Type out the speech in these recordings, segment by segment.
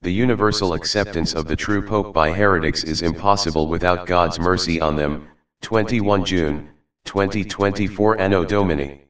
The universal acceptance of the true Pope by heretics is impossible without God's mercy on them. 21 June, 2024 Anno Domini.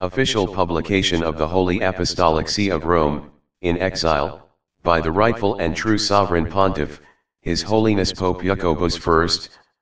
Official publication of the Holy Apostolic See of Rome, in exile, by the rightful and true sovereign pontiff, His Holiness Pope Jacobus I,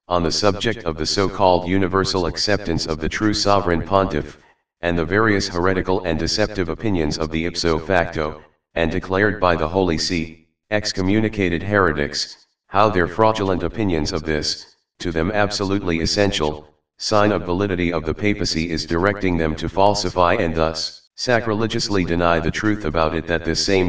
on the subject of the so-called universal acceptance of the true sovereign pontiff, and the various heretical and deceptive opinions of the ipso facto, and declared by the Holy See, excommunicated heretics, how their fraudulent opinions of this, to them absolutely essential, sign of validity of the papacy is directing them to falsify and thus, sacrilegiously deny the truth about it that this same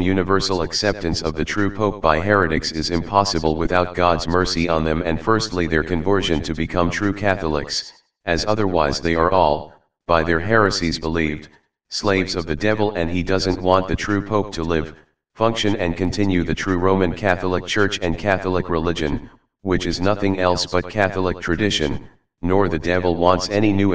universal acceptance of the true pope by heretics is impossible without God's mercy on them and firstly their conversion to become true Catholics, as otherwise they are all, by their heresies believed, slaves of the devil and he doesn't want the true pope to live, function and continue the true Roman Catholic Church and Catholic religion, which is nothing else but Catholic tradition, nor the devil wants any new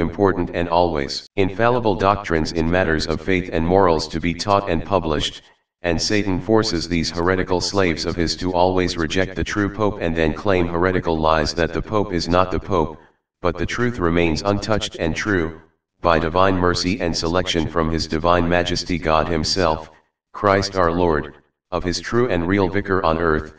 important and always infallible doctrines in matters of faith and morals to be taught and published, and Satan forces these heretical slaves of his to always reject the true pope and then claim heretical lies that the pope is not the pope, but the truth remains untouched and true, by divine mercy and selection from His divine majesty God Himself, Christ our Lord, of His true and real vicar on earth,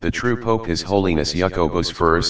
the true Pope His Holiness Jacobus I,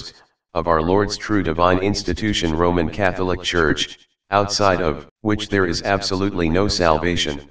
of our Lord's true divine institution Roman Catholic Church, outside of which there is absolutely no salvation.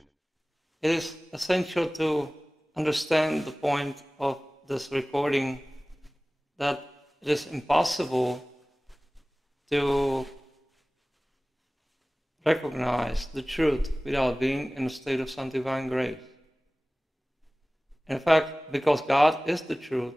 It is essential to understand the point of this recording that it is impossible to recognize the truth without being in a state of sanctifying grace. In fact, because God is the truth,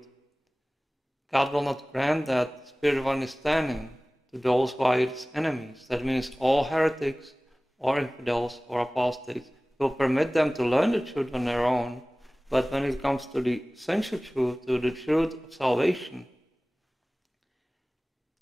God will not grant that spirit of understanding to those who are his enemies. That means all heretics or infidels or apostates will permit them to learn the truth on their own, but when it comes to the essential truth, to the truth of salvation,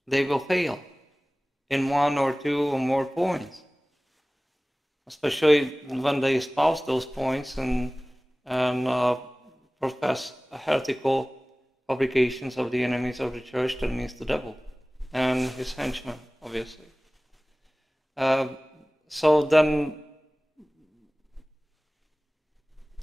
they will fail in one or two or more points especially when they espouse those points and, and uh, profess heretical publications of the enemies of the church, that means the devil and his henchmen, obviously. Uh, so then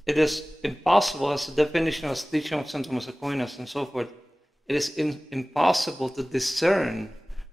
it is impossible, as the definition of teaching of St. Thomas Aquinas and so forth, it is in, impossible to discern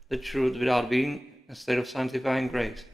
the truth without being in a state of sanctifying grace.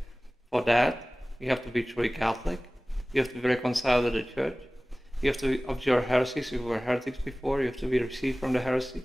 For that, you have to be truly Catholic. You have to be reconciled with the church. You have to abjure heresies if you were heretics before. You have to be received from the heresy.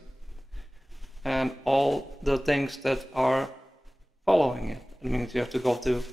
And all the things that are following it. It means you have to go to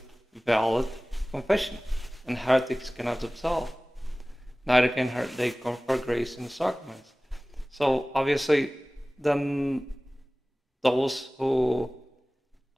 valid confession. And heretics cannot absolve. Neither can they confer grace in the sacraments. So obviously, then those who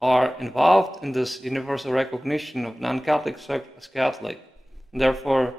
are involved in this universal recognition of non-Catholics as Catholic, and therefore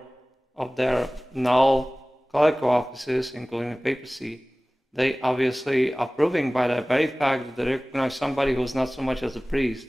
of their null clerical offices, including the papacy, they obviously are proving by the very fact that they recognize somebody who's not so much as a priest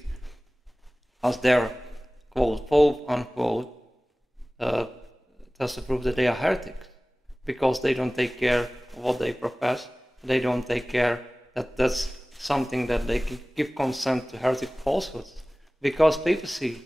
as their quote pope unquote uh, that's to prove that they are heretics because they don't take care of what they profess. They don't take care that that's something that they can give consent to heretic falsehoods because papacy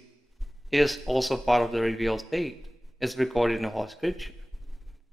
is also part of the revealed faith. It's recorded in the Holy Scripture.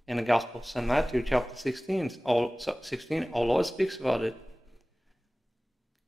In the Gospel of St. Matthew, chapter 16, all, 16, our Lord speaks about it.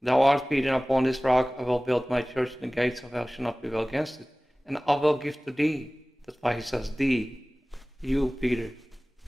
Thou art Peter, upon this rock I will build my church, and the gates of hell shall not prevail against it. And I will give to thee, that's why he says thee, you, Peter,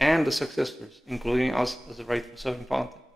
and the successors, including us as the rightful serving pontiff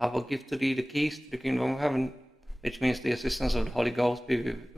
I will give to thee the keys to the kingdom of heaven, which means the assistance of the Holy Ghost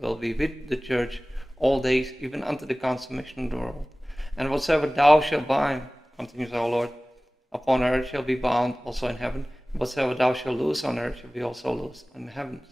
will be with the church all days, even unto the consummation of the world. And whatsoever thou shalt bind, continues our Lord, upon earth shall be bound also in heaven. Whatsoever thou shalt loose on earth shall be also loosed in the heavens.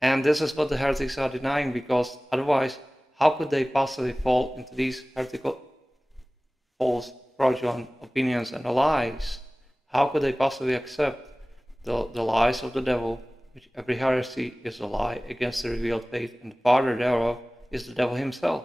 And this is what the heretics are denying, because otherwise, how could they possibly fall into these heretical, false, fraudulent opinions and lies? How could they possibly accept the, the lies of the devil, which every heresy is a lie against the revealed faith, and the father thereof is the devil himself?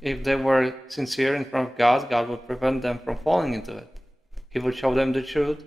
if they were sincere in front of God, God would prevent them from falling into it. He would show them the truth,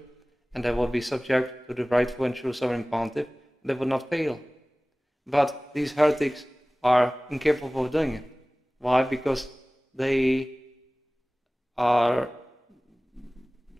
and they would be subject to the rightful and true sovereign pontiff. They would not fail. But these heretics are incapable of doing it. Why? Because they are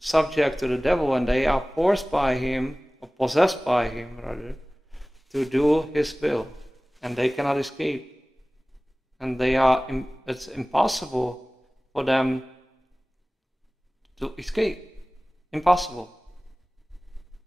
subject to the devil and they are forced by him, or possessed by him rather, to do his will. And they cannot escape. And they are, it's impossible for them to escape. Impossible.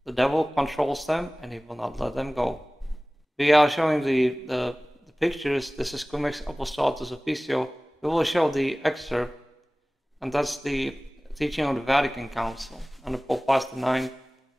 The devil controls them and he will not let them go. We are showing the, the, the pictures. This is Cum ex Apostolatus Officio. We will show the excerpt, and that's the teaching of the Vatican Council under Pope Pius IX.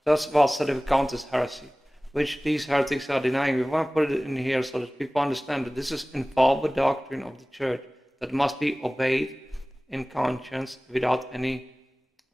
That's about Sedevacantist heresy, which these heretics are denying. We want to put it in here so that people understand that this is infallible doctrine of the Church that must be obeyed in conscience without any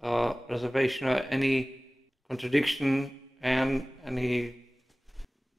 uh, reservation or any contradiction and any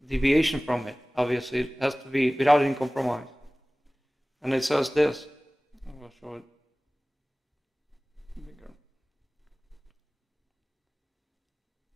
deviation from it. Obviously, it has to be without any compromise. And it says this. I'm going to show it bigger.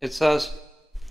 It says,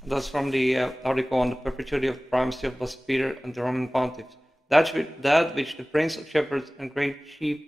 that's from the uh, article on the perpetuity of primacy of Blessed Peter and the Roman pontiffs. That which, that which the Prince of Shepherds and great sheep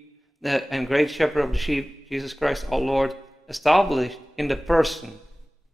uh, and great Shepherd of the sheep, Jesus Christ our Lord, established in the person.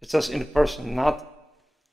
It says in the person, not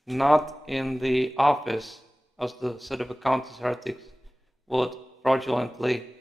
not in the office, as the Sedevacantist heretics would fraudulently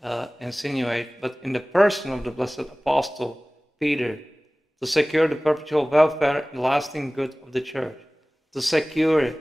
uh, insinuate, but in the person of the blessed apostle Peter, to secure the perpetual welfare and lasting good of the church. To secure it,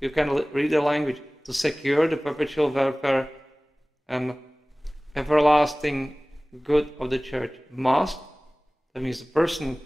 you can read the language, to secure the perpetual welfare and everlasting good of the church must, that means the person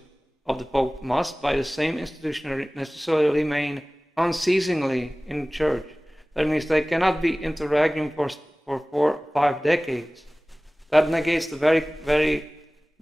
of the Pope must, by the same institution, necessarily remain unceasingly in church. That means they cannot be interacting for, for four, five decades. That negates the very, very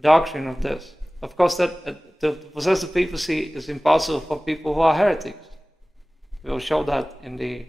doctrine of this. Of course, that uh, to possess the papacy is impossible for people who are heretics. We will show that in the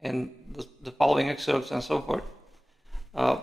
in the, the following excerpts and so forth. Uh,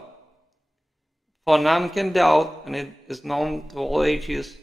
for none can doubt, and it is known to all ages,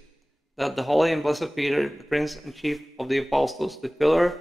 that the Holy and Blessed Peter, the Prince and Chief of the Apostles, the pillar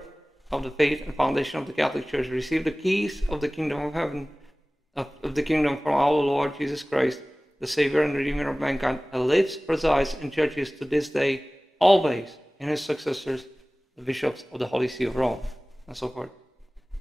of the faith and foundation of the Catholic Church, received the keys of the kingdom of heaven, of, of the kingdom from our Lord Jesus Christ, the Savior and Redeemer of mankind, lives, presides and judges to this day, always in his successors, the bishops of the Holy See of Rome, and so forth.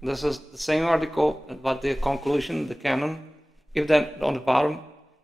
This is the same article, but the conclusion, the canon, if then on the bottom,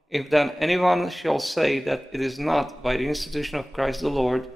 if then anyone shall say that it is not by the institution of Christ the Lord,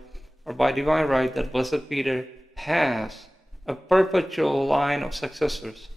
or by divine right, that Blessed Peter has a perpetual line of successors.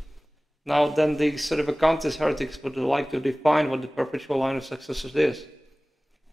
Now, then the Sedevacantist heretics would like to define what the perpetual line of successors is.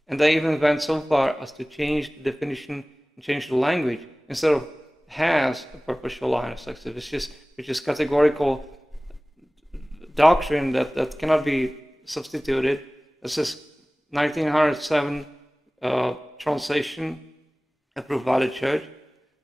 And they even went so far as to change the definition and change the language. Instead of has a perpetual line of successors, which is, which is categorical doctrine that, that cannot be substituted this is 1907 uh, translation approved by the church,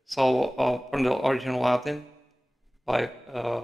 so uh, from the original Latin by uh,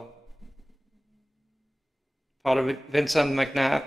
Father Vincent McNabb.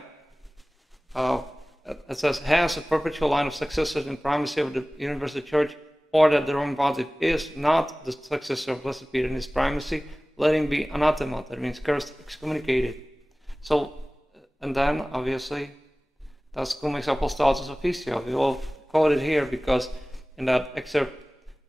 Uh, says, has a perpetual line of successors in primacy of the universal church, or that the Roman pontiff is not the successor of Blessed Peter in his primacy, let him be anathema, that means cursed, excommunicated. So, and then obviously that's cum ex apostolatus officio. We will quote it here because in that excerpt,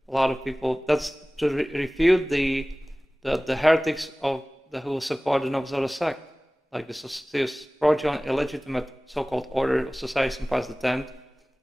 a lot of people, that's to re refute the, the, the heretics of the who support the Novus Ordo sect, like the this fraudulent, illegitimate so-called order of society St. the X,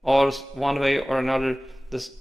or one way or another, this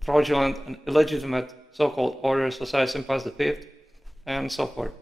fraudulent and illegitimate so-called order of society St. the Fifth, and so forth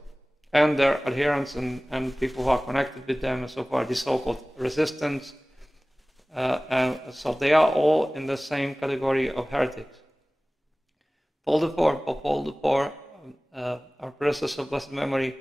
and their adherents and, and people who are connected with them and so far, the so-called resistance. Uh, and so they are all in the same category of heretics. Paul IV, Pope Paul IV, uh, our predecessor of blessed memory,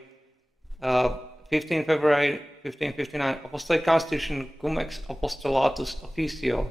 uh, 15 February 1559, Apostolic Constitution cum ex apostolatus officio,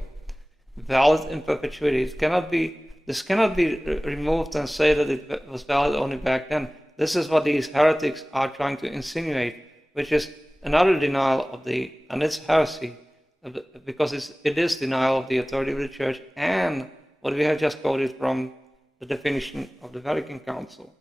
valid in perpetuity. It cannot be, this cannot be removed and say that it was valid only back then. This is what these heretics are trying to insinuate, which is another denial of the, and it's heresy, uh, because it's, it is denial of the authority of the church and what we have just quoted from the definition of the Vatican Council.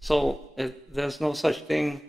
So it, there's no such thing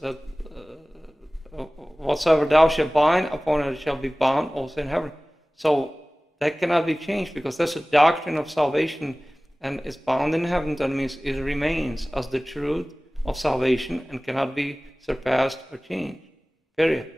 that uh, whatsoever thou shalt bind upon it shall be bound also in heaven. So that cannot be changed because that's a doctrine of salvation and is bound in heaven. That means it remains as the truth of salvation and cannot be surpassed or changed. Period.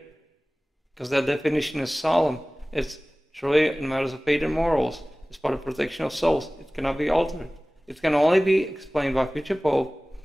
Because that definition is solemn. It's true in matters of faith and morals. It's part of protection of souls. It cannot be altered. It can only be explained by future Pope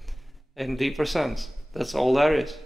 in deeper sense. That's all there is.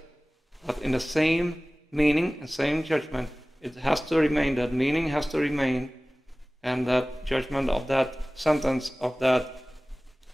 But in the same meaning and same judgment, it has to remain, that meaning has to remain, and that judgment of that sentence, of that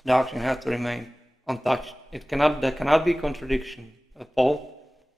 doctrine has to remain untouched. It cannot, there cannot be contradiction. A Pope,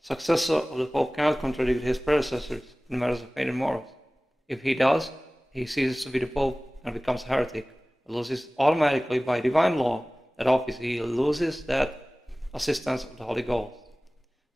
successor of the Pope, cannot contradict his predecessors in matters of faith and morals. If he does, he ceases to be the Pope and becomes a heretic. He loses automatically by divine law that office. He loses that assistance of the Holy Ghost.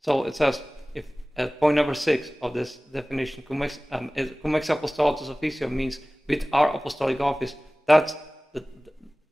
So it says, if at point number six of this definition, cum ex, um, apostolatus officio means with our apostolic office. That's the,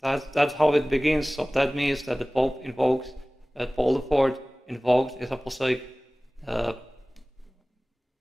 that's that's how it begins. So that means that the Pope invokes, uh, Paul IV invoked his apostolic uh,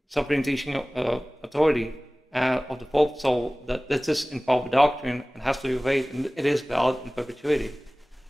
supreme teaching uh, authority uh, of the Pope. So that this is in Pope doctrine and has to be obeyed, and it is valid in perpetuity.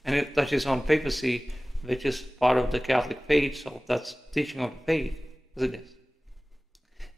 And it touches on papacy, which is part of the Catholic faith. So that's teaching of the faith, as it is.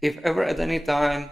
If ever at any time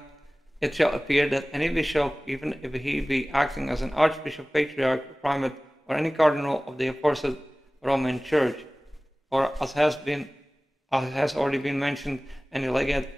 it shall appear that any bishop, even if he be acting as an archbishop, patriarch, primate, or any cardinal of the aforesaid Roman Church, or as has been as has already been mentioned, any legate,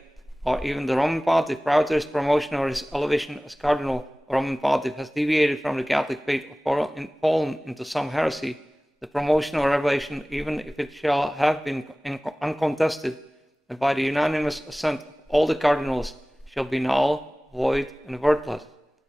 or even the Roman pontiff prior to his promotion or his elevation as cardinal Roman pontiff has deviated from the Catholic faith or fallen into some heresy, the promotion or revelation, even if it shall have been uncontested and by the unanimous assent of all the cardinals, shall be null void, and worthless.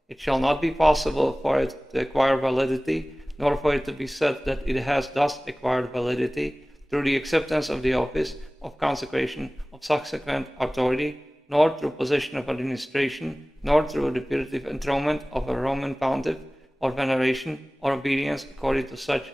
It shall not be possible for it to acquire validity, nor for it to be said that it has thus acquired validity through the acceptance of the office of consecration of subsequent authority, nor through possession of administration, nor through the putative enthronement of a Roman pontiff, or veneration or obedience according to such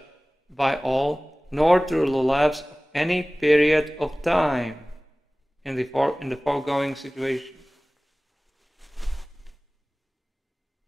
by all, nor through the lapse of any period of time in the, for, in the foregoing situation.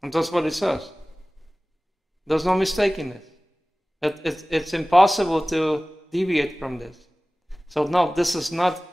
And that's what it says. There's no mistake in this. It, it, it's impossible to deviate from this. So, no, this is not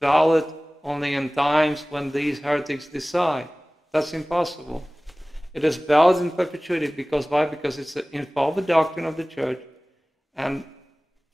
valid only in times when these heretics decide. That's impossible. It is valid in perpetuity because why? Because it's an infallible doctrine of the church, and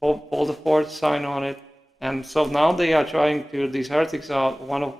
Paul, Paul the Fourth signed on it. And so now they are trying to these heretics are one of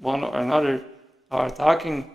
one or another are attacking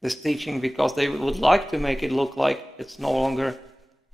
this teaching because they would like to make it look like it's no longer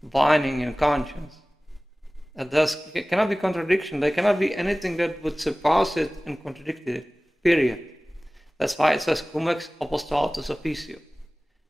binding in conscience. And thus, it cannot be contradiction. There cannot be anything that would surpass it and contradict it. Period. That's why it says cum ex apostolatus officio.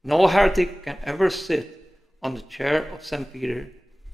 No heretic can ever sit on the chair of St. Peter,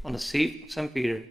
on the seat of St. Peter,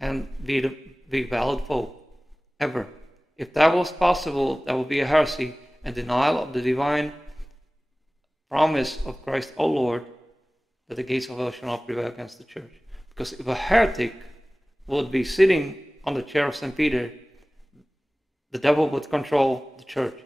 and be the be valid pope. Ever. If that was possible, that would be a heresy and denial of the divine promise of Christ, O Lord, that the gates of hell shall not prevail against the church. Because if a heretic would be sitting on the chair of St. Peter, the devil would control the church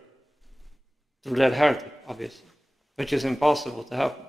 through that heretic, obviously, which is impossible to happen.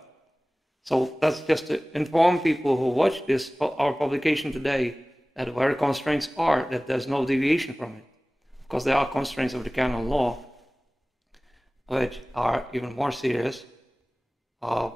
So that's just to inform people who watch this, our publication today, that where constraints are, that there's no deviation from it. Because there are constraints of the canon law, which are even more serious uh.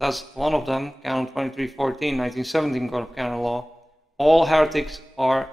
That's one of them, Canon 2314, 1917 Code of Canon Law. All heretics are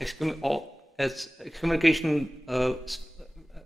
excom- all, excommunication uh,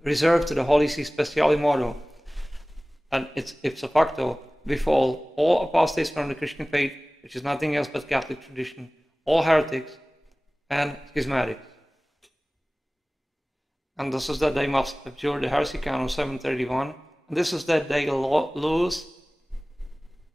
reserved to the Holy See Speciali Modo. And it's ipso facto we fall all apostates from the Christian faith, which is nothing else but Catholic tradition, all heretics, and schismatics and this is that they must abjure the heresy canon 731, and this is that they lose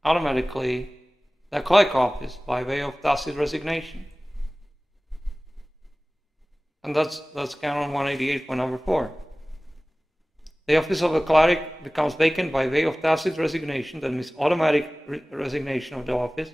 automatically their cleric office by way of tacit resignation. and that's that's canon 188 point number four. The office of a cleric becomes vacant by way of tacit resignation, that means automatic re- resignation of the office,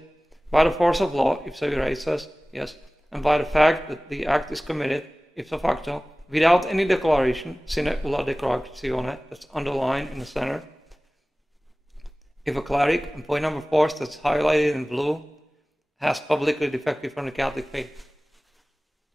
by the force of law, ipso iure says, yes, and by the fact that the act is committed, ipso facto, without any declaration, sine ulla declarazione, that's underlined in the center. If a cleric, and point number four, that's highlighted in blue, has publicly defected from the Catholic faith.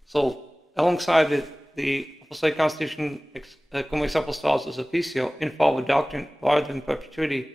So, alongside the, the Apostolic Constitution ex, uh, cum ex apostolatus officio, in with doctrine, barred in perpetuity.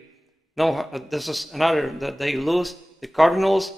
No, uh, this is another that they lose the cardinals.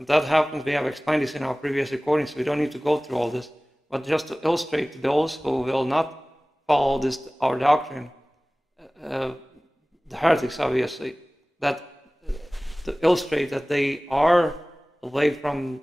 That happens. We have explained this in our previous recordings, so we don't need to go through all this. But just to illustrate those who will not follow this our doctrine, uh, the heretics, obviously, that uh, to illustrate that they are away from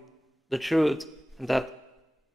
the truth and that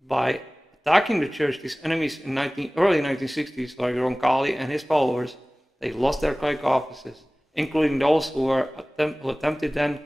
by attacking the church, these enemies in 19, early 1960s, like Roncalli and his followers, they lost their clerical offices, including those who were attempt, who attempted then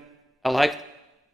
elect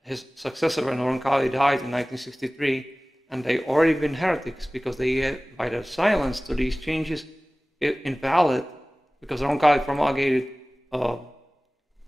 his successor when Roncalli died in 1963, and they already been heretics because they, by their silence to these changes, invalid because Roncalli promulgated uh,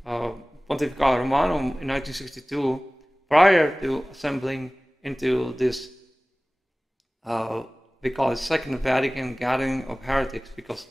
uh, Pontificale Romanum in 1962 prior to assembling into this uh, it Second Vatican Gathering of Heretics because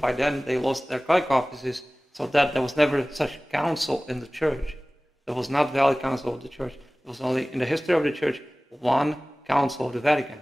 by then they lost their offices, so that there was never such council in the church. There was not valid council of the church. There was only in the history of the church one council of the Vatican.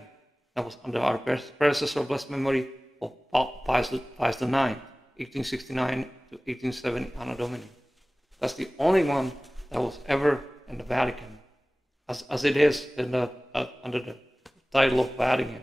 That was under our predecessor of blessed memory of Pius, Pius IX, 1869 to 1870 Anno Domini. That's the only one that was ever in the Vatican, as, as it is in the, uh, under the title of Vatican,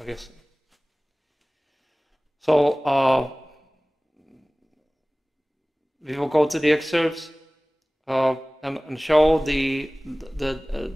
I guess. So uh, we will go to the excerpts uh, and, and, show the the, uh,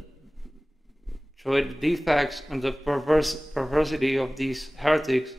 show the defects and the perverse perversity of these heretics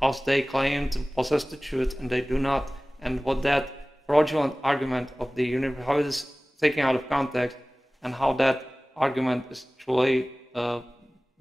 as they claim to possess the truth and they do not, and what that fraudulent argument of the universe, how it is taken out of context, and how that argument is truly uh,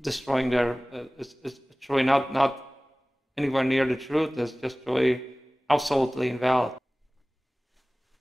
destroying their, uh, it's, it's truly not, not anywhere near the truth, it's just truly absolutely invalid.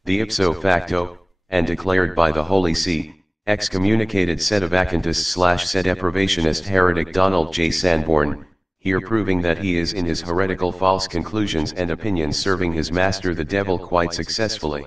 The ipso facto, and declared by the Holy See, excommunicated sedevacantist slash sedeprivationist heretic Donald J. Sanborn, here proving that he is in his heretical false conclusions and opinions serving his master the devil quite successfully.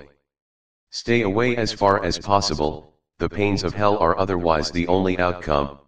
Stay away as far as possible, the pains of hell are otherwise the only outcome.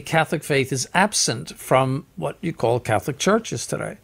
Catholic faith is absent from what you call Catholic churches today.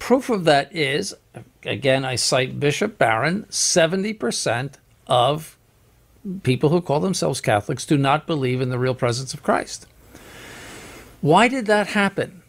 Proof of that is, again, I cite Bishop Barron 70% of people who call themselves Catholics do not believe in the real presence of Christ. Why did that happen?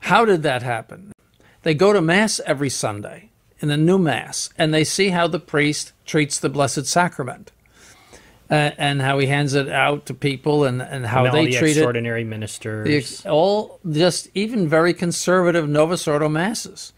How did that happen? They go to Mass every Sunday in the new Mass and they see how the priest treats the Blessed Sacrament uh, and how he hands it out to people and, and how and they the treat extraordinary it. ministers. The, all just even very conservative Novus Ordo masses.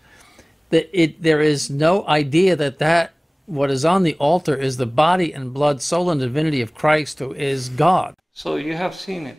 That it there is no idea that that what is on the altar is the body and blood, soul and divinity of Christ, who is God. So you have seen it.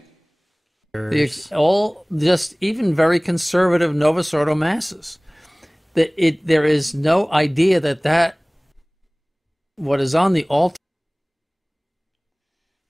The, all just even very conservative Novus Ordo masses. That it there is no idea that that what is on the altar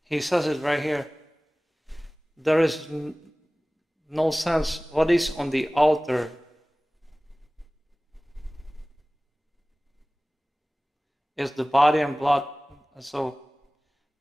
he says it right here. There is no sense what is on the altar. Is the body and blood. So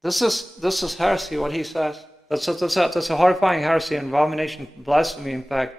this is this is heresy, what he says. That's a, that's a, that's a horrifying heresy and abomination, blasphemy, in fact,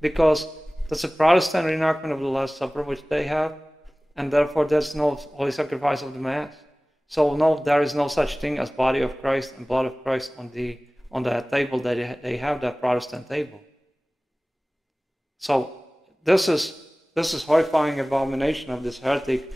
because that's a Protestant reenactment of the Last Supper, which they have, and therefore there's no holy sacrifice of the Mass. So no, there is no such thing as body of Christ and blood of Christ on the on that table that they have that Protestant table. So this is this is horrifying abomination of this heretic,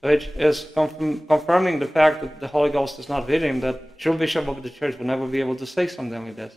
which is confirm, confirming the fact that the Holy Ghost is not with him. That true bishop of the church will never be able to say something like this.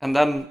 And then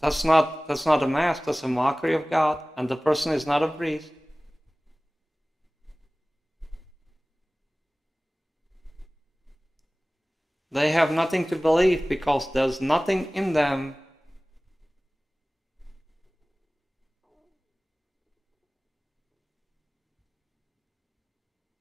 that's not that's not a mask. That's a mockery of God, and the person is not a priest. They have nothing to believe because there's nothing in them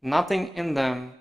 nothing in them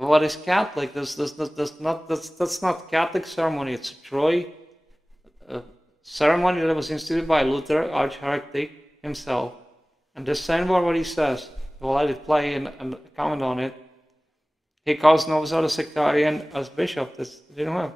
what is Catholic? That's, that's, that's, not, that's, that's not Catholic ceremony. It's a Troy uh, ceremony that was instituted by Luther, arch heretic himself. And the same word what he says, we'll let it play and, and comment on it. He calls Novus Ordo sectarian as bishop. That's, you know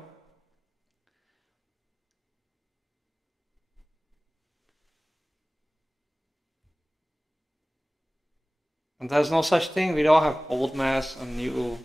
And there's no such thing. We don't have old mass and new.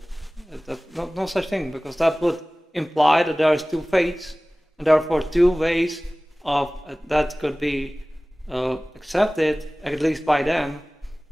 That, no, no such thing because that would imply that there is two faiths and therefore two ways of uh, that could be uh, accepted at least by them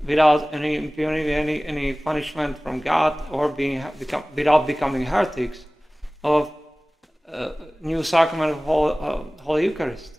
without any impunity, any any punishment from God or being become, without becoming heretics of uh, new sacrament of Holy, uh, Holy Eucharist.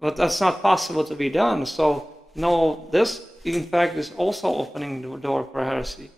But that's not possible to be done. So no, this in fact is also opening the door for heresy.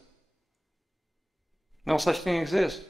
No such thing exists.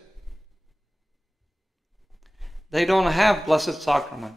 They don't have Blessed Sacrament.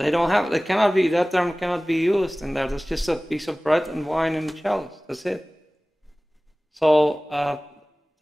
They don't have, they cannot be, that term cannot be used in there. There's just a piece of bread and wine in the chalice. That's it. So, uh,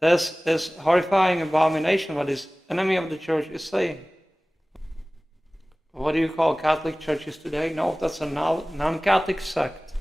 this is horrifying abomination what this enemy of the church is saying. What do you call Catholic churches today? No, that's a non Catholic sect.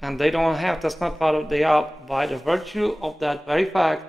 And they don't have, that's not part of, they are by the virtue of that very fact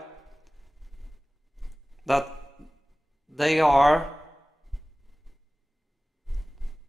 that they are,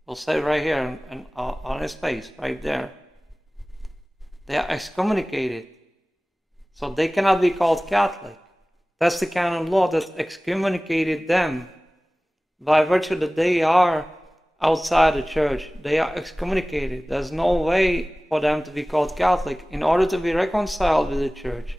we'll say right here and, and on his face, right there, they are excommunicated. So they cannot be called Catholic. That's the canon law that excommunicated them by virtue that they are outside the church. They are excommunicated. There's no way for them to be called Catholic. In order to be reconciled with the church,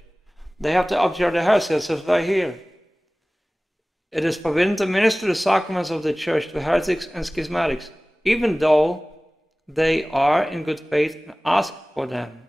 they have to observe the heresy. It says right here. It is forbidden to minister the sacraments of the church to heretics and schismatics, even though they are in good faith and ask for them,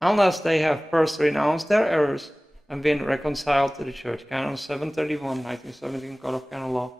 unless they have first renounced their errors and been reconciled to the church. Canon 731, 1917, Code of Canon Law.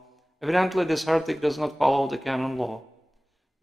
Evidently, this heretic does not follow the canon law,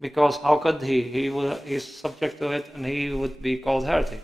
because how could he? He he's subject to it, and he would be called heretic.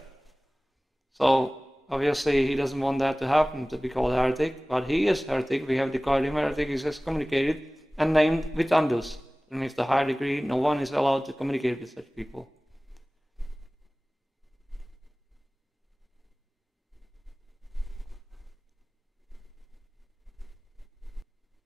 So obviously, he doesn't want that to happen to be called heretic, but he is heretic. We have declared him heretic. He's excommunicated and named Vitandus. That means the higher degree. No one is allowed to communicate with such people.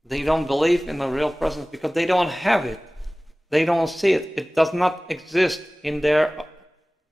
They don't believe in the real presence because they don't have it. They don't see it. It does not exist in their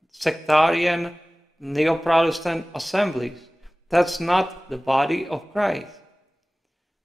sectarian neo Protestant assemblies. That's not the body of Christ.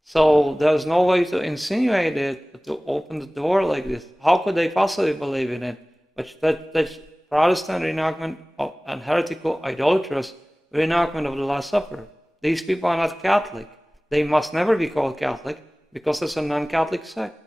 So there's no way to insinuate it, to open the door like this. How could they possibly believe in it? But that, that's Protestant reenactment of, and heretical, idolatrous reenactment of the Last Supper. These people are not Catholic. They must never be called Catholic because it's a non-Catholic sect.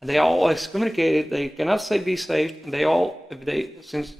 And they all excommunicated. They cannot say be saved. And they all, if they, since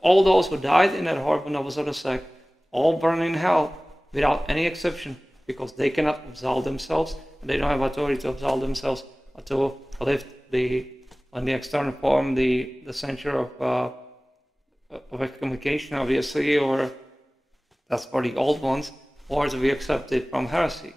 all those who died in that horrible Novus Ordo sect, all burn in hell without any exception because they cannot absolve themselves. And they don't have authority to absolve themselves or to lift the on the external form the the censure of uh, of excommunication, obviously, or that's for the old ones, or to be accepted from heresy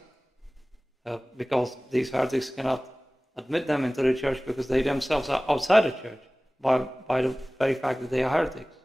uh, because these heretics cannot admit them into the church because they themselves are outside the church by, by the very fact that they are heretics.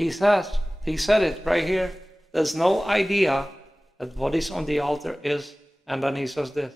He says, he said it right here. There's no idea that what is on the altar is, and then he says this.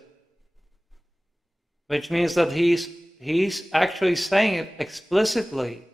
Which means that he's he's actually saying it explicitly.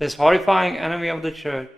this horrifying enemy of the church.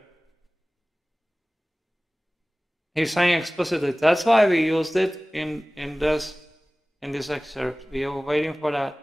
He's saying explicitly. That's why we used it in, in this in this excerpt. We are waiting for that.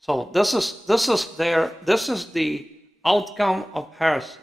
So this is this is their this is the outcome of heresy.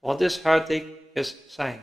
What this heretic is saying.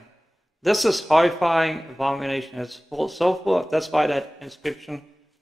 This is horrifying abomination. It's full, so full. That's why that inscription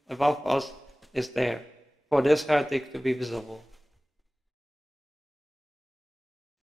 above us is there for this heretic to be visible.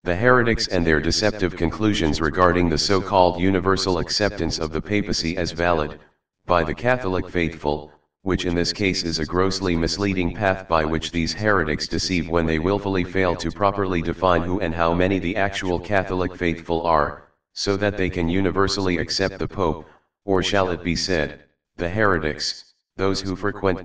The heretics and their deceptive conclusions regarding the so-called universal acceptance of the papacy as valid, by the Catholic faithful, which in this case is a grossly misleading path by which these heretics deceive when they willfully fail to properly define who and how many the actual Catholic faithful are, so that they can universally accept the Pope, or shall it be said, the heretics, those who frequent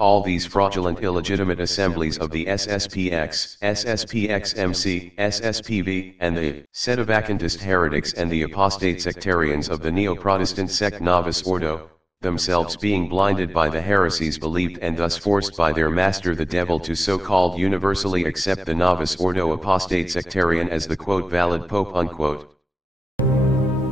all these fraudulent illegitimate assemblies of the SSPX, SSPXMC, SSPV, and the set of heretics and the apostate sectarians of the Neo-Protestant sect Novus Ordo, themselves being blinded by the heresies believed and thus forced by their master the devil to so-called universally accept the Novus Ordo apostate sectarian as the quote valid pope unquote.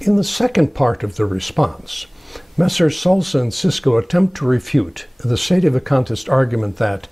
In the second part of the response, Messrs. Salza and Siscoe attempt to refute the sedevacantist argument that,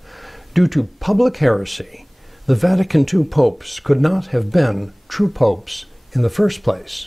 due to public heresy, the Vatican II popes could not have been true popes in the first place.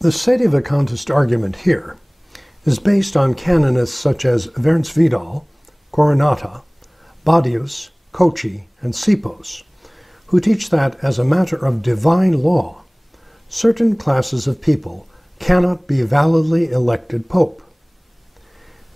The sedevacantist argument here is based on canonists such as Wernz Vidal, Coronata, Badius, Cocchi, and Sipos, who teach that as a matter of divine law, certain classes of people cannot be validly elected pope.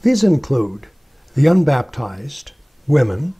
These include the unbaptized, women,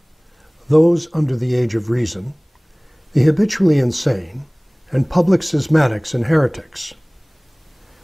those under the age of reason, the habitually insane, and public schismatics and heretics.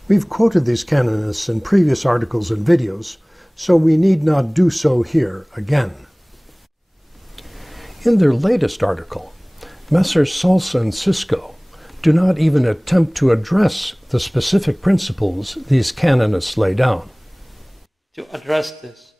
We've quoted these canonists in previous articles and videos, so we need not do so here again. In their latest article, Messrs. Salza and Siscoe do not even attempt to address the specific principles these canonists lay down. To address this,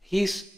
he's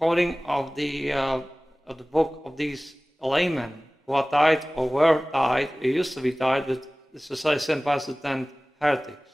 quoting of the uh, of the book of these laymen who are tied or were tied, it used to be tied with the Society St. Pius X heretics.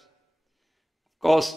Of course,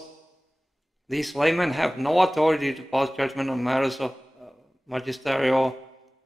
these laymen have no authority to pass judgment on matters of uh, magisterial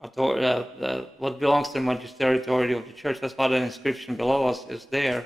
authority, uh, what belongs to the magisterial authority of the church. That's why the inscription below us is there.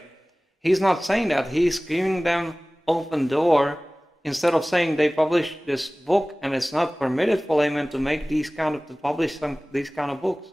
He's not saying that. He's giving them open door. Instead of saying they publish this book and it's not permitted for laymen to make these kind of to publish some these kind of books.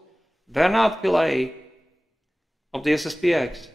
Bernard Fellay of the SSPX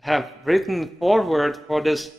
have written foreword for this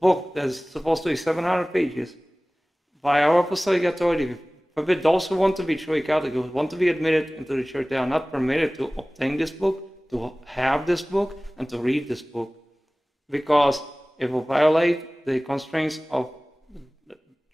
book that's supposed to be 700 pages by our apostolic authority forbid those who want to be true Catholic, who want to be admitted into the church, they are not permitted to obtain this book, to have this book, and to read this book. Because it will violate the constraints of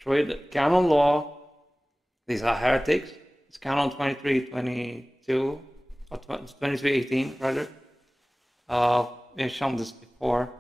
the canon law. These are heretics. It's canon 2322, or 2318, rather. Uh, we've shown this before.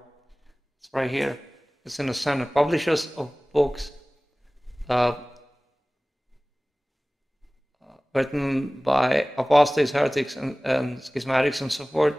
It's right here. It's in the center. Publishers of books uh, written by apostates, heretics, and, and schismatics, and so forth,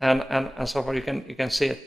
and, and, and so forth. You can you can see it.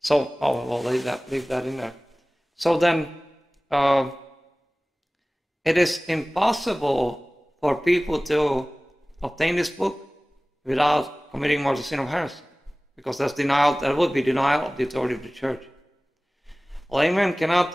So oh well, leave that leave that in there. So then, uh, it is impossible for people to obtain this book without committing mortal sin of heresy, because that's denial. That would be denial of the authority of the church. Laymen cannot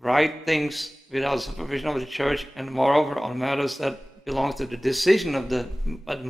write things without the supervision of the church, and moreover on matters that belong to the decision of the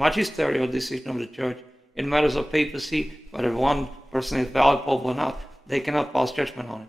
magisterial decision of the church in matters of papacy, whether one person is valid pope or not, they cannot pass judgment on it.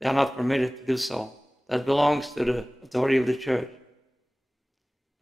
They are not permitted to do so. That belongs to the authority of the church.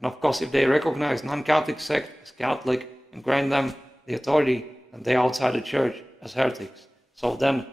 And of course, if they recognize non-Catholic sect as Catholic and grant them the authority, then they are outside the church as heretics. So then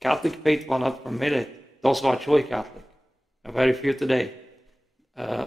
Catholic faith will not permit it. Those who are truly Catholic. very few today. Uh,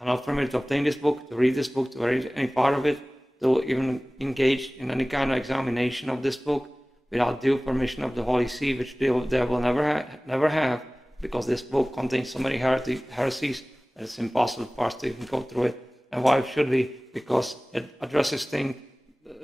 are not permitted to obtain this book, to read this book, to read any part of it, to even engage in any kind of examination of this book without due permission of the Holy See, which they they will never, ha- never have, because this book contains so many heresies that it's impossible for us to even go through it. And why should we? Because it addresses things,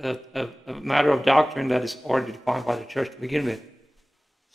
a, a, a, matter of doctrine that is already defined by the church to begin with.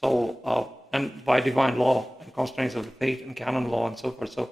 So, uh, and by divine law and constraints of the faith and canon law and so forth. So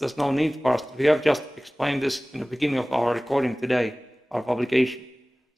there's no need for us. We have just explained this in the beginning of our recording today, our publication.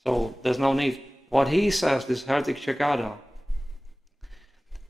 So there's no need. What he says, this heretic Cekada,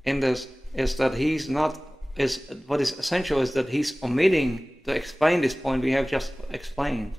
in this is that he's not is what is essential is that he's omitting to explain this point we have just explained.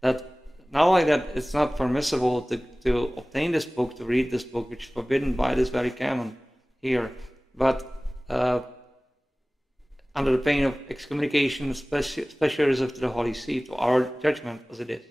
That not only that it's not permissible to, to obtain this book, to read this book, which is forbidden by this very canon here, but uh, under the pain of excommunication, especially reserved to the Holy See, to our judgment as it is,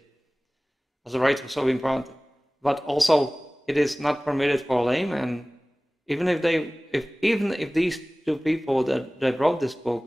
as a right so important. But also, it is not permitted for a layman, even if they, if even if these two people that, that wrote this book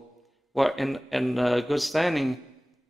were in in uh, good standing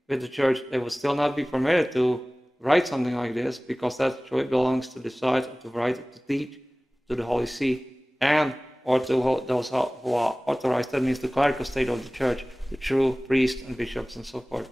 with the church, they would still not be permitted to write something like this because that belongs to decide to write to teach to the Holy See and or to those who are authorized. That means the clerical state of the church, the true priests and bishops and so forth.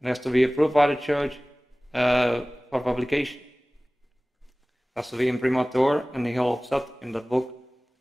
It has to be approved by the church uh, for publication. Be imprimatur and nihil obstat in the book,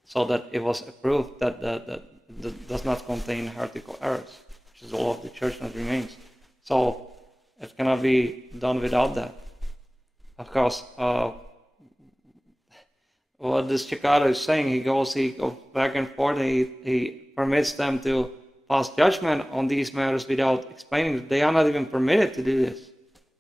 so that it was approved that that, that does not contain heretical errors, which is all of the church that remains. So it cannot be done without that. Of course, uh, what this Cekada is saying. He goes, he goes back and forth. and He, he permits them to pass judgment on these matters without explaining that they are not even permitted to do this.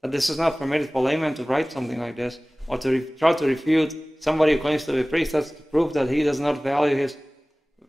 That this is not permitted for laymen to write something like this or to try to refute somebody who claims to be a priest. That's to prove that he does not value his,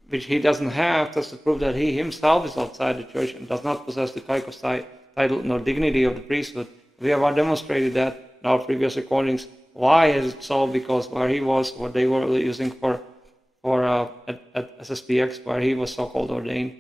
which he doesn't have. That's to prove that he himself is outside the church and does not possess the kaikos title nor dignity of the priesthood. We have demonstrated that in our previous recordings why is it so? Because where he was, what they were using for for uh, at, at SSPX, where he was so-called ordained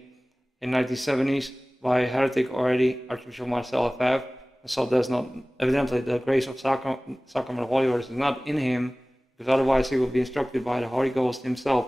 in 1970s by heretic already Archbishop Marcel Lefebvre. So there's not evidently the grace of sacrament, of holy orders is not in him, because otherwise he would be instructed by the Holy Ghost himself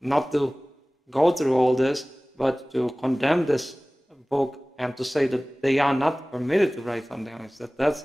not to go through all this, but to condemn this book and to say that they are not permitted to write something like that. That's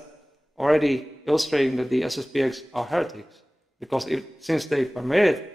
already illustrating that the SSPX are heretics, because if, since they permitted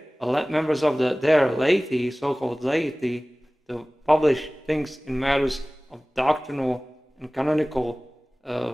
members of the, their laity, so-called laity, to publish things in matters of doctrinal and canonical uh,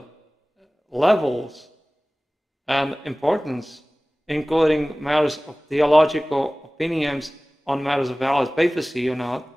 levels and importance, including matters of theological opinions on matters of valid papacy or not,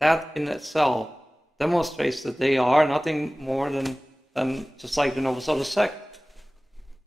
that in itself demonstrates that they are nothing more than and just like the Novus Ordo sect.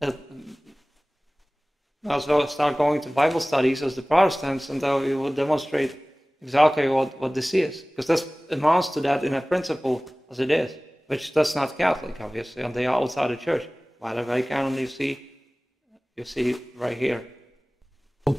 Might as well start going to Bible studies as the Protestants, and then we will demonstrate exactly what, what this is. Because this amounts to that in a principle as it is, which that's not Catholic, obviously, and they are outside the church. By the Vatican, you see, you see right here.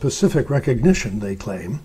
Pacific recognition, they claim,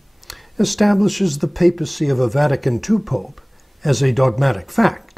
establishes the papacy of a Vatican II pope as a dogmatic fact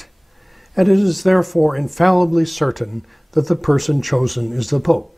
and it is therefore infallibly certain that the person chosen is the Pope.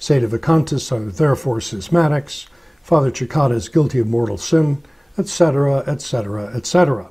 Sedevacantists are therefore schismatics, Father Cekada is guilty of mortal sin, etc., etc., etc.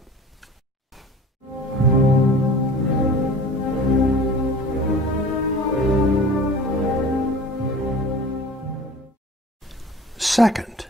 Second,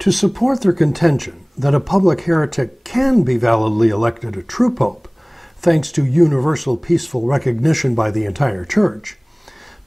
to support their contention that a public heretic can be validly elected a true pope, thanks to universal peaceful recognition by the entire Church,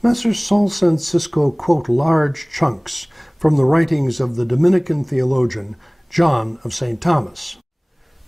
Messrs. Siscoe quote large chunks from the writings of the Dominican theologian John of St. Thomas.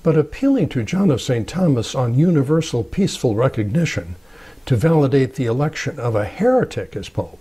But appealing to John of St. Thomas on universal peaceful recognition to validate the election of a heretic as Pope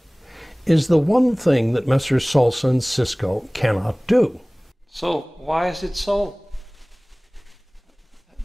is the one thing that Messrs. Salza and Siscoe cannot do. So, why is it so?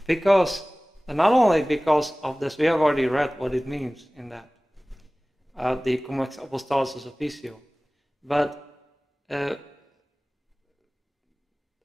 Because not only because of this, we have already read what it means in that, uh, the Cum Apostolatus Officio, but uh,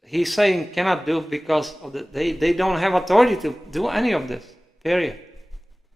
he's saying cannot do because of the, they, they don't have authority to do any of this, period.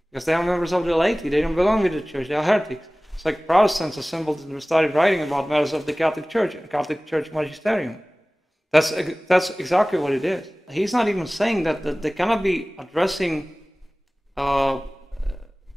Because they are members of the laity, they don't belong with the church, they are heretics. It's like Protestants assembled and started writing about matters of the Catholic Church, Catholic Church magisterium. That's, that's exactly what it is. He's not even saying that, that they cannot be addressing uh,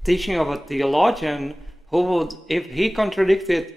teaching of a theologian who would, if he contradicted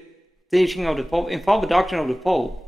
teaching of the Pope, infallible doctrine of the Pope,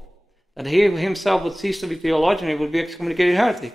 that he himself would cease to be theologian, he would be excommunicated heretic.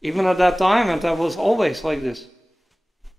Even at that time, and that was always like this.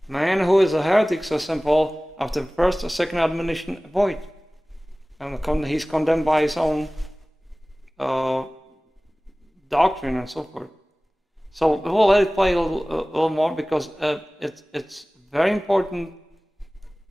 Man who is a heretic, says St. Paul, after the first or second admonition, avoid. And he's condemned by his own uh, doctrine and so forth. So we'll let it play a little, a little more because uh, it, it's very important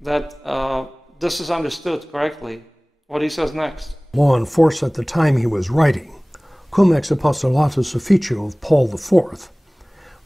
that uh, this is understood correctly. What he says next. Law in force at the time he was writing, cum ex apostolatus officio of Paul IV,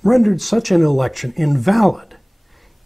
rendered such an election invalid,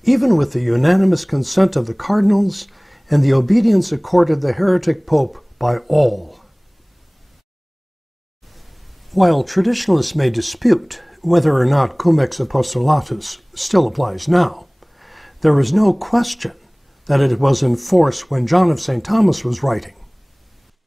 even with the unanimous consent of the cardinals and the obedience accorded the heretic pope by all. While traditionalists may dispute whether or not cum ex apostolatus still applies now, there is no question that it was in force when John of St. Thomas was writing.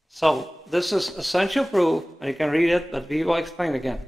So, this is essential proof, and you can read it, but we will explain again.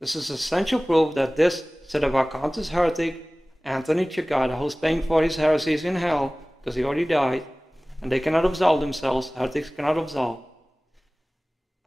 This is essential proof that this Sedevacantist heretic, Anthony Cekada, who's paying for his heresies in hell because he already died, and they cannot absolve themselves, heretics cannot absolve.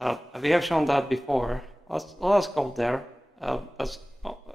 Uh, we have shown that before. Let's, let's go there. Uh, that's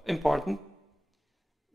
important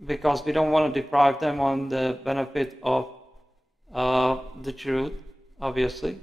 because we don't want to deprive them on the benefit of uh, the truth, obviously.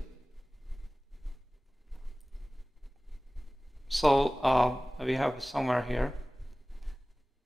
So uh, we have somewhere here.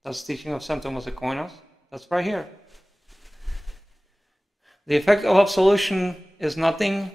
That's teaching of St. Thomas Aquinas. That's right here. The effect of absolution is nothing,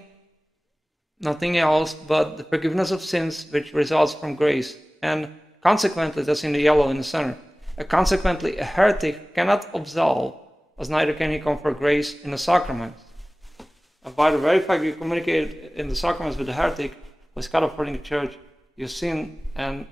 nothing else but the forgiveness of sins which results from grace. And consequently, that's in the yellow in the center. Consequently, a heretic cannot absolve, as neither can he confer grace in the sacraments. And by the very fact you communicate in the sacraments with the heretic, with God offering the church, you sin and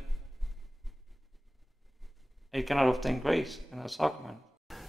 you cannot obtain grace in a sacrament.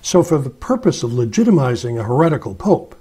So, for the purpose of legitimizing a heretical pope,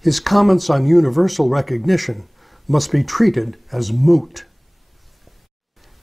his comments on universal recognition must be treated as moot.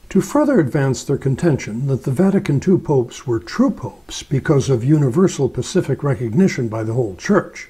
To further advance their contention that the Vatican II popes were true popes because of universal pacific recognition by the whole Church,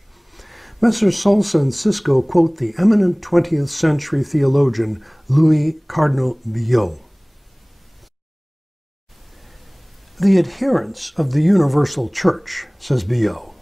Messrs. Salza and Siscoe quote the eminent 20th century theologian Louis Cardinal Billot. The adherence of the universal church, says Billot,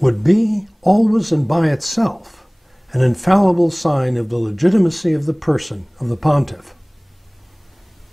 would be, always and by itself, an infallible sign of the legitimacy of the person of the pontiff.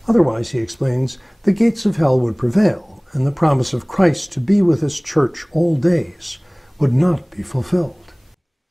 Otherwise, he explains, the gates of hell would prevail, and the promise of Christ to be with his church all days would not be fulfilled.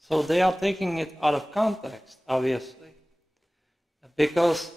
So they are taking it out of context, obviously. Because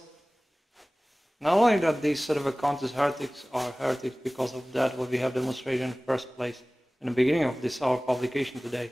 not only that these sort of conscious heretics are heretics because of that, what we have demonstrated in the first place in the beginning of this our publication today,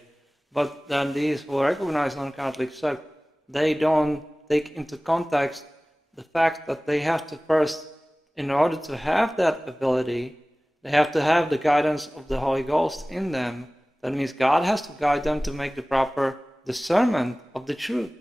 but then these who recognize non-Catholic sect, they don't take into context the fact that they have to first, in order to have that ability, they have to have the guidance of the Holy Ghost in them. That means God has to guide them to make the proper discernment of the truth.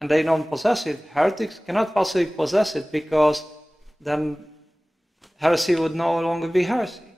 And they don't possess it. Heretics cannot possibly possess it because then heresy would no longer be heresy.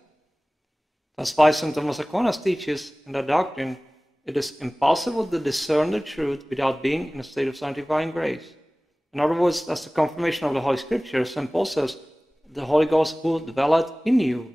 That's why St. Thomas Aquinas teaches in the doctrine it is impossible to discern the truth without being in a state of sanctifying grace. In other words, that's the confirmation of the Holy Scripture. St. Paul says, the Holy Ghost who dwelleth in you.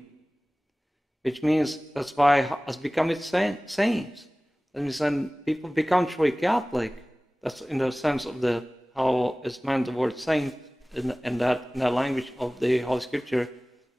Which means that's why has become its saints. That means when people become truly Catholic, that's in the sense of the how is meant the word saint in, in that in that language of the Holy Scripture.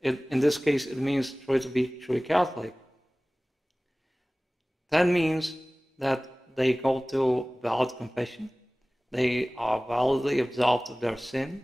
It, in this case, it means try to be truly Catholic. That means that they go to valid confession, they are validly absolved of their sins,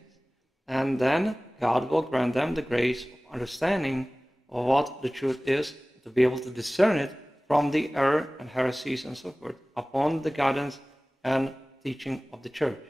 and then God will grant them the grace of understanding of what the truth is, to be able to discern it from the error and heresies and so forth, upon the guidance and teaching of the church.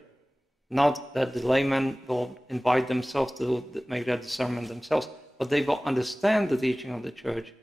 Not that the laymen will invite themselves to make that discernment themselves, but they will understand the teaching of the church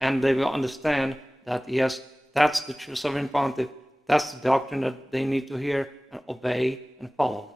and they will understand that, yes, that's the true sovereign pontiff, that's the doctrine that they need to hear and obey and follow.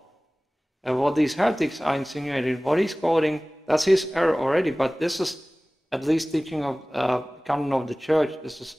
And what these heretics are insinuating, what he's quoting, that's his error already, but this is at least teaching of uh, canon of the church. This is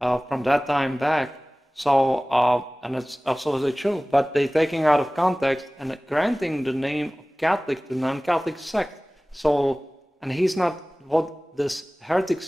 uh, from that time back. So, uh, and it's absolutely true, but they're taking out of context and granting the name of Catholic to non-Catholic sect. So, and he's not what this heretic,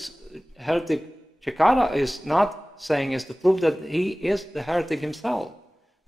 heretic Cekada is not saying is the proof that he is the heretic himself,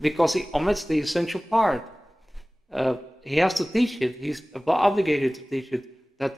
because he omits the essential part. Uh, he has to teach it. He's obligated to teach it. That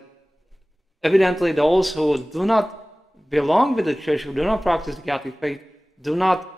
evidently those who do not belong with the church, who do not practice the Catholic faith, do not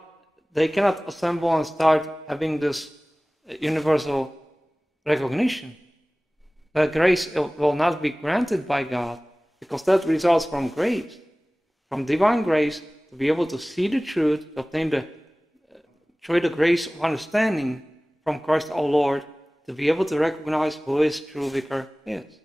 they cannot assemble and start having this universal recognition. That grace will not be granted by God because that results from grace, from divine grace, to be able to see the truth, to obtain the, uh, the grace of understanding from Christ our Lord, to be able to recognize who his true vicar is.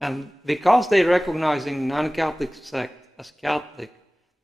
And because they recognizing non-Catholic sect as Catholic,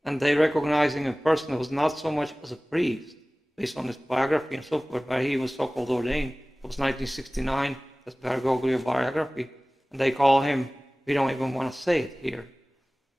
and they recognizing a person who's not so much as a priest, based on his biography and so forth, where he was so-called ordained. It was 1969, that's Bergoglio biography, and they call him, we don't even want to say it here.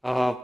Uh,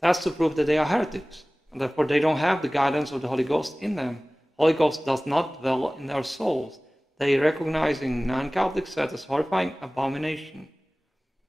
that's to prove that they are heretics, and therefore they don't have the guidance of the Holy Ghost in them. Holy Ghost does not dwell in their souls. They recognizing non-Catholic sect as horrifying abomination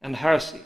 and heresy.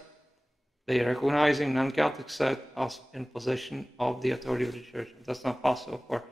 They recognizing non-Catholic sect as in possession of the authority of the church. That's not possible for,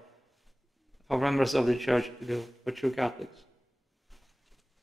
for members of the church to do, for true Catholics.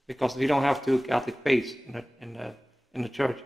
Because we don't have two Catholic faiths in the, in the, in the church.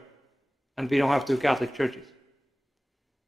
And we don't have two Catholic churches.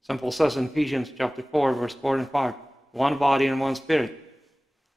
St. Paul says in Ephesians chapter 4, verse 4 and 5, one body and one spirit.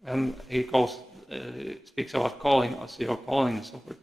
And he calls, uh, speaks about calling us, your calling and so forth.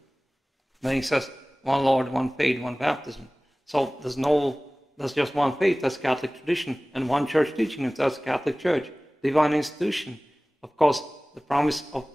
Then he says, one Lord, one faith, one baptism. So there's no, there's just one faith, that's Catholic tradition, and one church teaching, and that's Catholic Church, divine institution. Of course, the promise of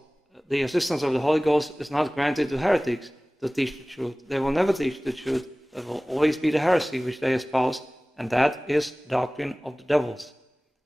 the assistance of the Holy Ghost is not granted to heretics to teach the truth. They will never teach the truth. There will always be the heresy which they espouse, and that is doctrine of the devils.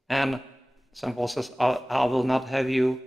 And St. Paul says, I, I will not have you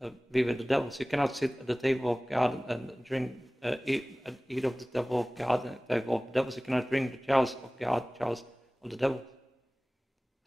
uh, be with the devils. You cannot sit at the table of God and drink uh, eat, uh, eat of the devil of God and the devil of the devils. You cannot drink the chalice of God, chalice of the devil.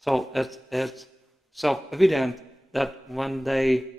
So it's, it's self-evident that when they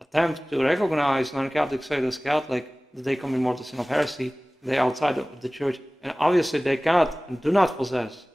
attempt to recognize non-Catholic faith as Catholic, they commit mortal sin of heresy, they are outside of the church, and obviously they cannot and do not possess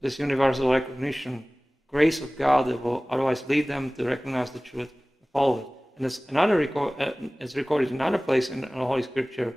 this universal recognition, grace of God that will otherwise lead them to recognize the truth and follow it. And it's another record, uh, it's recorded in another place in, in the Holy Scripture.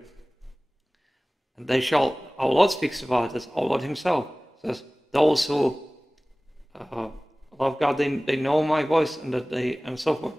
And they shall, our Lord speaks about this, our Lord Himself says, those who uh, love God, they, they know my voice, and that they, and so forth.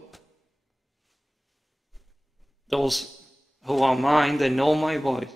Those who are mine, they know my voice.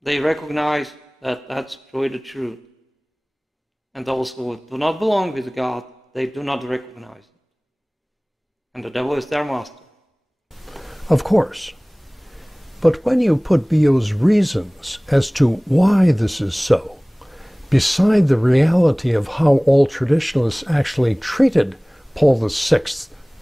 They recognize that that's truly the truth. And those who do not belong with God, they do not recognize and the devil is their master. Of course. But when you put Billot's reasons as to why this is so, beside the reality of how all traditionalists actually treated Paul VI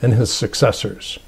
and his successors,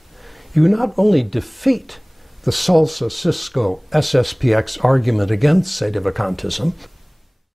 you not only defeat the Salza Siscoe SSPX argument against sedevacantism,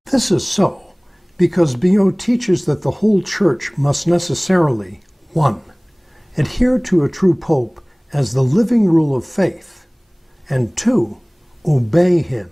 this is so because Bio teaches that the whole church must necessarily, one, adhere to a true pope as the living rule of faith, and two, obey him.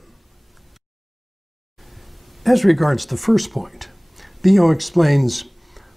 As regards the first point, Billot explains,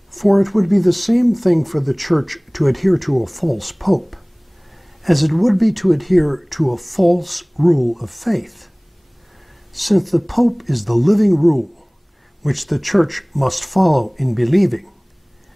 For it would be the same thing for the Church to adhere to a false pope, as it would be to adhere to a false rule of faith, since the pope is the living rule which the Church must follow in believing,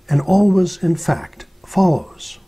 and always, in fact, follows.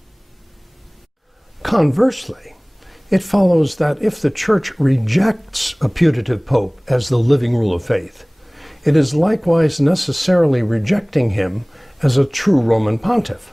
Conversely, it follows that if the Church rejects a putative pope as the living rule of faith, it is likewise necessarily rejecting him as a true Roman pontiff.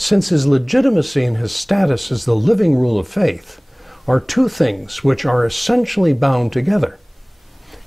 since his legitimacy and his status as the living rule of faith are two things which are essentially bound together.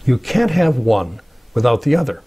You can't have one without the other.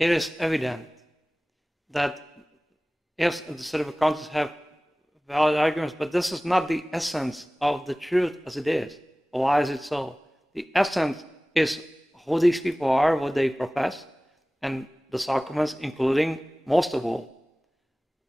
It is evident that yes, the set of accounts have valid arguments, but this is not the essence of the truth as it is. Why is it so? The essence is who these people are, what they profess, and the sacraments, including, most of all,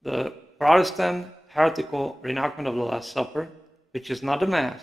the Protestant heretical reenactment of the Last Supper, which is not the Mass.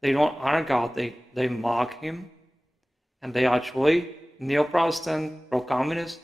They don't honor God, they, they mock Him, and they actually neo Protestant, pro communist,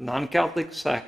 non Catholic sect,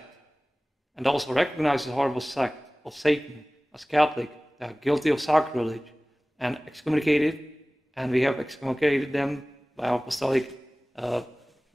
and also recognize the horrible sect of Satan as Catholic. They are guilty of sacrilege and excommunicated, and we have excommunicated them by our apostolic uh,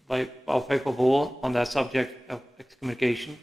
by our papal bull on that subject of excommunication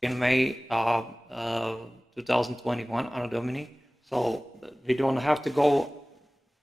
in May uh, uh, 2021, Anno Domini. So we don't have to go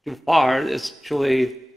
too far. It's actually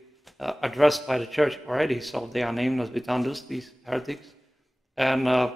uh, addressed by the church already. So they are named as Vitandus, these heretics. And uh,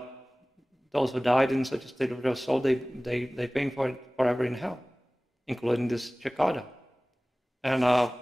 those who died in such a state of their soul, they, they, they pay for it forever in hell, including this Cekada. And uh,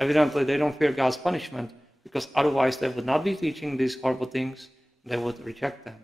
evidently they don't fear God's punishment because otherwise they would not be teaching these horrible things, they would reject them.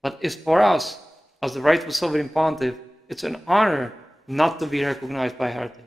But it's for us, as the rightful sovereign pontiff, it's an honor not to be recognized by heretics.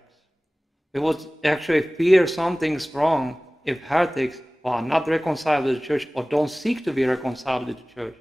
We would actually fear something's wrong if heretics are not reconciled with the church or don't seek to be reconciled with the church,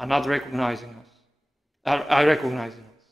are not recognizing us, are, are recognizing us.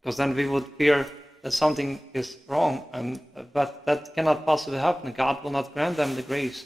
Because then we would fear that something is wrong, and but that cannot possibly happen. God will not grant them the grace.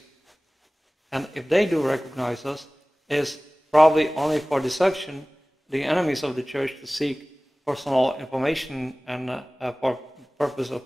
And if they do recognize us, is probably only for deception, the enemies of the church to seek personal information and uh, for purpose of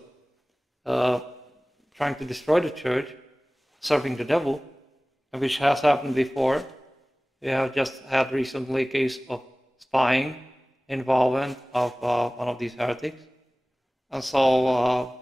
uh, trying to destroy the church, serving the devil, which has happened before. We have just had recently a case of spying involvement of uh, one of these heretics. And so, uh,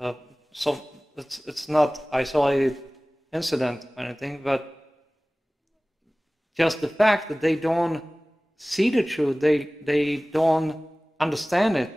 uh, so it's, it's not isolated incident or anything, but just the fact that they don't see the truth, they, they don't understand it,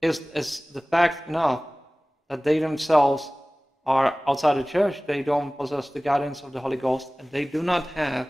is, is the fact enough that they themselves are outside the church, they don't possess the guidance of the Holy Ghost, and they do not have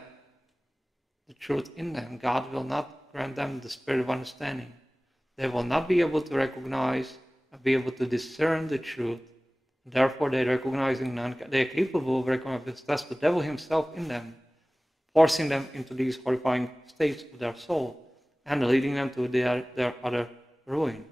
the truth in them. God will not grant them the spirit of understanding they will not be able to recognize and be able to discern the truth. Therefore, they recognizing none, they are capable of recognizing that's the devil himself in them, forcing them into these horrifying states of their soul and leading them to their, their utter ruin.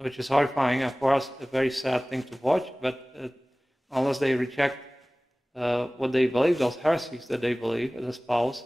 Which is horrifying for us a very sad thing to watch, but uh, unless they reject uh, what they believe, those heresies that they believe and espouse,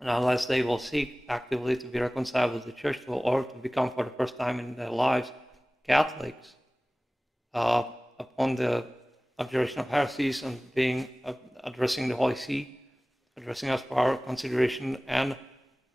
and unless they will seek actively to be reconciled with the church or to become for the first time in their lives Catholics uh, upon the abjuration of heresies and being addressing the Holy See, addressing us for our consideration, and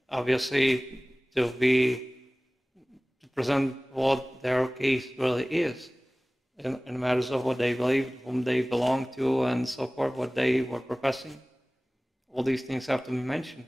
obviously to be present what their case really is in, in matters of what they believe, whom they belong to, and so forth, what they were professing. All these things have to be mentioned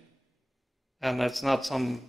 and that's not some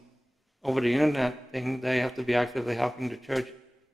over the internet thing. They have to be actively helping the church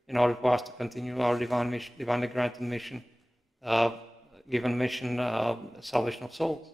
in order for us to continue our divine mission, divinely granted mission, uh, given mission, uh, salvation of souls.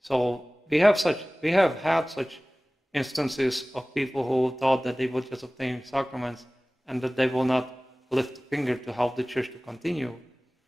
So we have such, we have had such instances of people who thought that they would just obtain sacraments and that they will not lift a finger to help the church to continue.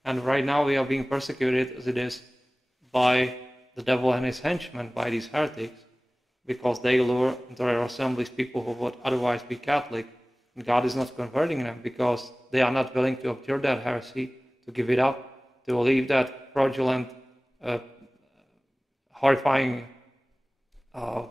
And right now we are being persecuted as it is by the devil and his henchmen, by these heretics because they lure into their assemblies people who would otherwise be Catholic. And God is not converting them because they are not willing to abjure that heresy, to give it up, to leave that fraudulent, uh, horrifying uh,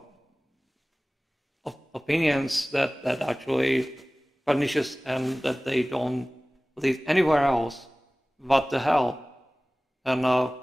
opinions that, that actually pernicious and that they don't lead anywhere else but the hell. And uh,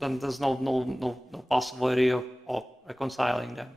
then there's no, no, no, no possibility of, of reconciling them.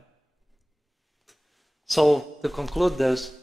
So to conclude this,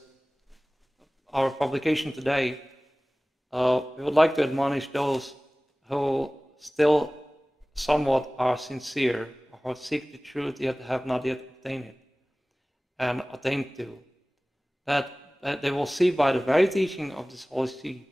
our publication today, uh, we would like to admonish those who still somewhat are sincere or seek the truth yet have not yet obtained it and attained to. That, that they will see by the very teaching of this Holy See,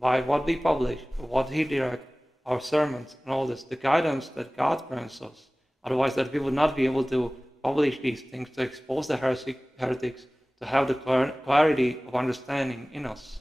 by what we publish, what He directs, our sermons, and all this, the guidance that God grants us. Otherwise, that we would not be able to publish these things to expose the heretics, to have the clarity of understanding in us.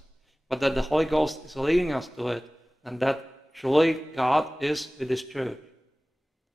But that the Holy Ghost is leading us to it, and that truly God is with His church.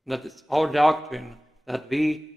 That it's our doctrine that we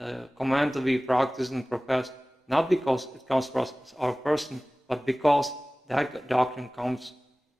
Uh, command to be practiced and profess not because it comes from our person, but because that doctrine comes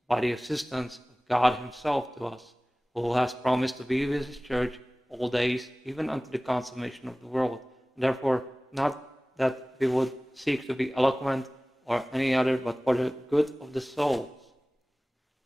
by the assistance of God Himself to us, who has promised to be with His church all days, even unto the consummation of the world. Therefore, not that we would seek to be eloquent or any other, but for the good of the souls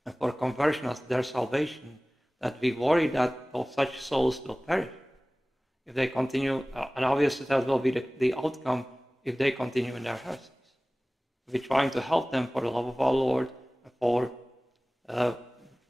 and for conversion as their salvation, that we worry that such souls will perish if they continue, uh, and obviously that will be the, the outcome if they continue in their heresies. We're trying to help them for the love of our Lord and for uh,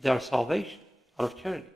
their salvation out of charity.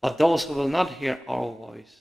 But those who will not hear our voice,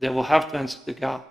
they will have to answer to God.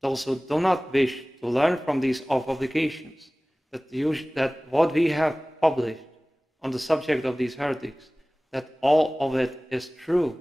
Those who do not wish to learn from these our publications, that, that what we have published on the subject of these heretics, that all of it is true,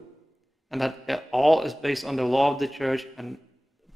and that all is based on the law of the church and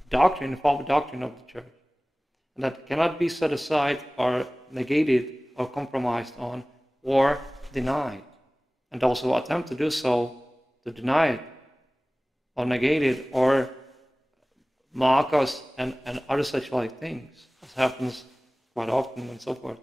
doctrine, the false doctrine of the church, and that cannot be set aside or negated or compromised on or denied and also attempt to do so to deny it or negate it or mock us and, and other such like things, as happens quite often and so forth.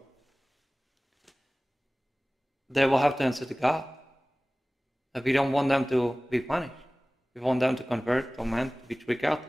They will have to answer to God. We don't want them to be punished. We want them to convert to men to be true Catholic.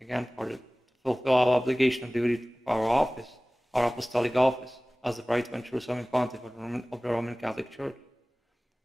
Again, for the, to fulfill our obligation and duty of our office, our apostolic office, as the right and true Roman Pontiff of the Roman Catholic Church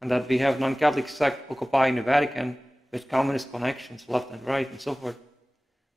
and that we have non-Catholic sect occupying the Vatican with communist connections left and right and so forth.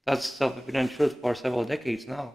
That's self-evident truth for several decades now.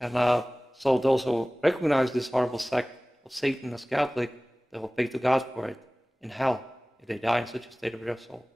And uh, so those who recognize this horrible sect of Satan as Catholic, they will pay to God for it in hell if they die in such a state of their soul.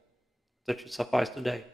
That should suffice today.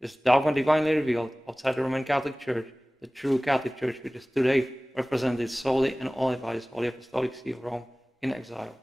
This dogma divinely revealed outside the Roman Catholic Church, the true Catholic Church, which is today represented solely and only by His Holy Apostolic See of Rome in exile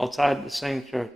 outside the same church,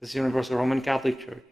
this universal Roman Catholic Church.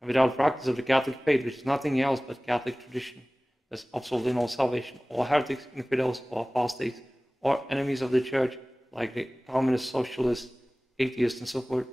And without practice of the Catholic faith, which is nothing else but Catholic tradition, there's absolutely no salvation. All heretics, infidels, or apostates, or enemies of the church, like the communist, socialist, atheists, and so forth,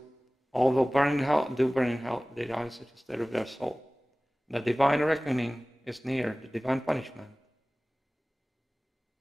all will burn in hell, do burn in hell, they die such a state of their soul. The divine reckoning is near, the divine punishment.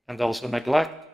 And also neglect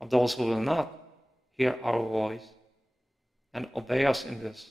of those who will not hear our voice and obey us in this,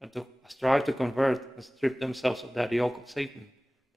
and to strive to convert and strip themselves of that yoke of Satan,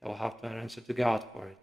they will have to answer to God for it,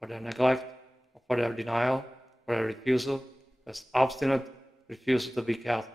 for their neglect, or for their denial, for a refusal, this obstinate refusal to be Catholic.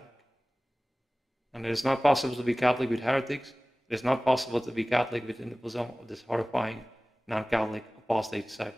And it is not possible to be Catholic with heretics. It is not possible to be Catholic within the bosom of this horrifying non-Catholic apostate sect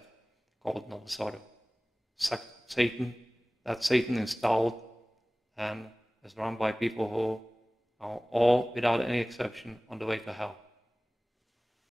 called Novus Ordo. Sect Satan that Satan installed and is run by people who are all, without any exception, on the way to hell.